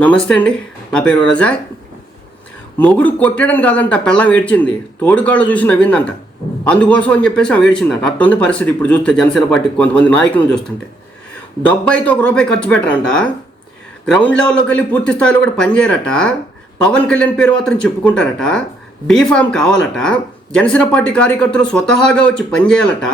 నమస్తే అండి. నా పేరు రజాక్ మొగుడు కొట్టడం కాదంట పెళ్ళం ఏడ్చింది. తోడుకాళ్ళు చూసి నవ్విందంట. అందుకోసం అని చెప్పేసి ఆమె ఏడ్చిందంట. అట్టుంది పరిస్థితి. ఇప్పుడు చూస్తే జనసేన పార్టీ కొంతమంది నాయకులను చూస్తుంటే. డబ్బు అయితే ఒక రూపాయి ఖర్చు పెట్టరంట. గ్రౌండ్ లెవెల్లోకి వెళ్ళి పూర్తి స్థాయిలో కూడా పనిచేయరట పవన్ కళ్యాణ్ పేరు మాత్రం చెప్పుకుంటారట. బీఫామ్ కావాలట. జనసేన పార్టీ కార్యకర్తలు స్వతహాగా వచ్చి పనిచేయాలట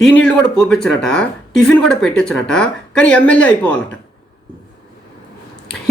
టీ నీళ్ళు కూడా పోపించరట టిఫిన్ కూడా పెట్టించరట. కానీ ఎమ్మెల్యే అయిపోవాలట.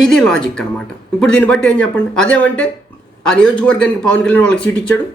ఇది లాజిక్ అనమాట ఇప్పుడు దీన్ని బట్టి ఏం చెప్పండి? అదేమంటే ఆ నియోజకవర్గానికి పవన్ కళ్యాణ్ వాళ్ళకి సీట్ ఇచ్చాడు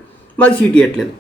మాకు సీట్ ఇవ్వట్లేదు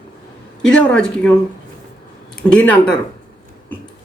ఇదేం రాజకీయం? దీన్ని అంటారు.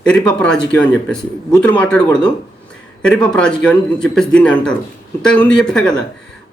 ఎర్రిపప్ప రాజకీయం అని చెప్పేసి. బూతులు మాట్లాడకూడదు. ఎర్రిపప్ప రాజకీయం అని చెప్పేసి దీన్ని అంటారు. ఇంతకుముందు చెప్పా కదా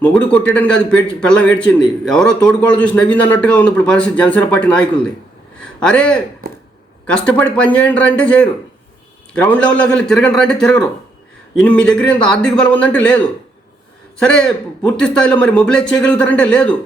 మొగుడు కొట్టేయడానికి అది పేడ్చి పెళ్ళం ఏడ్చింది. ఎవరో తోడుకోళ్ళు చూసి నవ్వింది అన్నట్టుగా ఉంది ఇప్పుడు పరిస్థితి జనసేన పార్టీ నాయకులది. అరే కష్టపడి పని చేయండి అంటే చేయరు. గ్రౌండ్ లెవెల్లోకి వెళ్ళి తిరగండి అంటే తిరగరు. ఇన్ని మీ దగ్గర ఇంత ఆర్థిక బలం ఉందంటే లేదు. సరే పూర్తి స్థాయిలో మరి మొబిలైజ్ చేయగలుగుతారంటే లేదు.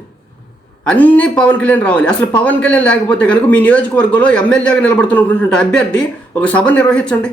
అన్నీ పవన్ కళ్యాణ్ రావాలి. అసలు పవన్ కళ్యాణ్ లేకపోతే కనుక మీ నియోజకవర్గంలో ఎమ్మెల్యేగా నిలబడుతున్నటువంటి అభ్యర్థి ఒక సభ నిర్వహించండి.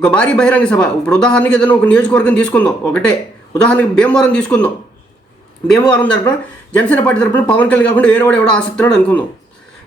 ఒక భారీ బహిరంగ సభ. ఇప్పుడు ఉదాహరణకి ఏదైనా ఒక నియోజకవర్గం తీసుకుందాం. ఒకటే. ఉదాహరణకి భీమవరం తీసుకుందాం. భీమవరం తరపున జనసేన పార్టీ తరపున పవన్ కళ్యాణ్ కాకుండా వేరే వాడు ఎవడో ఆసక్తున్నాడు అనుకుందాం.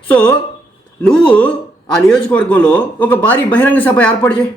సో నువ్వు ఆ నియోజకవర్గంలో ఒక భారీ బహిరంగ సభ ఏర్పాటు చేయి.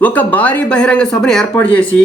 ఒక భారీ బహిరంగ సభను ఏర్పాటు చేసి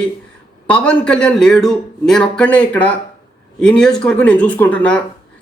పవన్ కళ్యాణ్ లేడు నేను ఒక్కడనే ఇక్కడ. ఈ నియోజకవర్గం నేను చూసుకుంటున్నా.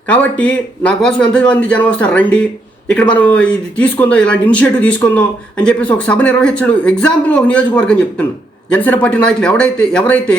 కాబట్టి నా కోసం ఎంతమంది జనం వస్తారు రండి. ఇక్కడ మనం ఇది తీసుకుందాం ఇలాంటి ఇనిషియేటివ్ తీసుకుందాం అని చెప్పేసి ఒక సభ నిర్వహించడం. ఎగ్జాంపుల్ ఒక నియోజకవర్గం చెప్తున్నాను జనసేన పార్టీ నాయకులు ఎవడైతే ఎవరైతే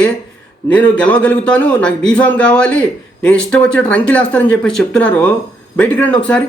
నేను గెలవగలుగుతాను నాకు బీఫామ్ కావాలి నేను ఇష్టం వచ్చినట్టు రంకిలేస్తానని చెప్పేసి చెప్తున్నారో బయటికి రండి ఒకసారి.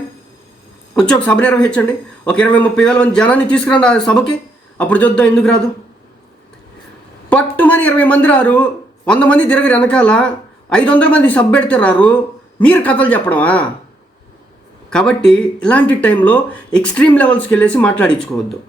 వచ్చి ఒక సభ నిర్వహించండి. ఒక ఇరవై ముప్పై వేల మంది జనాన్ని తీసుకురండి ఆ సభకి. అప్పుడు చూద్దాం ఎందుకు రాదు? పట్టుమని ఇరవై మంది రారు వంద మంది తిరగ వెనకాల ఐదు వందల మంది సబ్ పెడితే రారు మీరు కథలు చెప్పడమా? కాబట్టి ఇలాంటి టైంలో ఎక్స్ట్రీమ్ లెవెల్స్కి వెళ్ళేసి మాట్లాడించుకోవద్దు.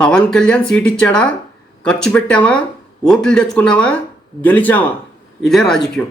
పవన్ కళ్యాణ్ సీట్ ఇచ్చాడా? ఖర్చు పెట్టామా? ఓట్లు తెచ్చుకున్నామా? గెలిచామా? ఇదే రాజకీయం.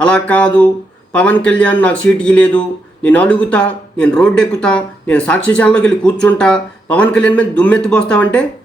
అలా కాదు. పవన్ కళ్యాణ్ నాకు సీట్ ఇవ్వలేదు నేను అలుగుతా నేను రోడ్డు ఎక్కుతా నేను సాక్షి ఛానల్లోకి వెళ్ళి కూర్చుంటా. పవన్ కళ్యాణ్ మీద దుమ్మెత్తిపోస్తావంటే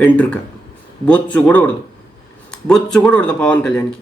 వెంట్రుక బొచ్చు కూడా ఉడదు. బొచ్చు కూడా ఉడదు పవన్ కళ్యాణ్కి.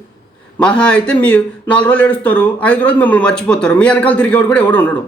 మహా అయితే మీరు నాలుగు రోజులు ఏడుస్తారు ఐదు రోజులు మిమ్మల్ని మర్చిపోతారు. మీ వెనకాల తిరిగేవాడు కూడా ఎవడు ఉండడు.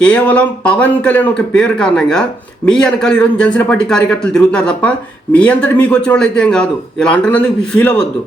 కేవలం పవన్ కళ్యాణ్ ఒక పేరు కారణంగా మీ వెనకాల ఈరోజు జనసేన పార్టీ కార్యకర్తలు తిరుగుతున్నారు తప్ప మీ అంతటి మీకు వచ్చిన వాళ్ళు అయితే ఏం కాదు. ఇలా అంటున్నందుకు ఫీల్ అవ్వద్దు.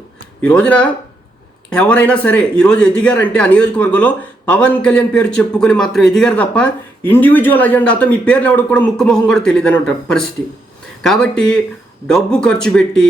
ఈ రోజున ఎవరైనా సరే ఈరోజు ఎదిగారంటే ఆ నియోజకవర్గంలో పవన్ కళ్యాణ్ పేరు చెప్పుకొని మాత్రం ఎదిగారు తప్ప ఇండివిజువల్ అజెండాతో మీ పేర్లు ఎవరికి కూడా ముక్కు మొహం కూడా తెలియదు అనే పరిస్థితి. కాబట్టి డబ్బు ఖర్చు పెట్టి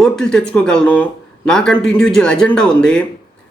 ఓట్లు తెచ్చుకోగలను. నాకంటూ ఇండివిజువల్ అజెండా ఉంది.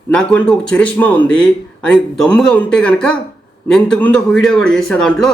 నాకు అంటూ ఒక చరిష్మా ఉంది అని దమ్ముగా ఉంటే కనుక నేను ఇంతకుముందు ఒక వీడియో కూడా చేసే దాంట్లో.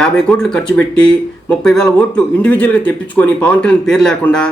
యాభై కోట్లు ఖర్చు పెట్టి ముప్పై వేల ఓట్లు ఇండివిజువల్గా తెప్పించుకొని పవన్ కళ్యాణ్ పేరు లేకుండా.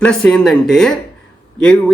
ప్లస్ ఏంటంటే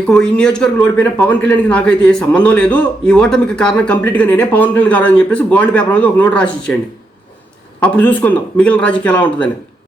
ఇక ఈ నియోజకవర్గంలో ఓడిపోయిన పవన్ కళ్యాణ్కి నాకైతే ఏ సంబంధం లేదు. ఈ ఓటమికి కారణం కంప్లీట్గా నేనే పవన్ కళ్యాణ్ గారు అని చెప్పేసి బాండ్ పేపర్ అనేది ఒక నోట్ రాసి ఇచ్చేయండి. అప్పుడు చూసుకుందాం మిగిలిన రాజకీయం ఎలా ఉంటుందని.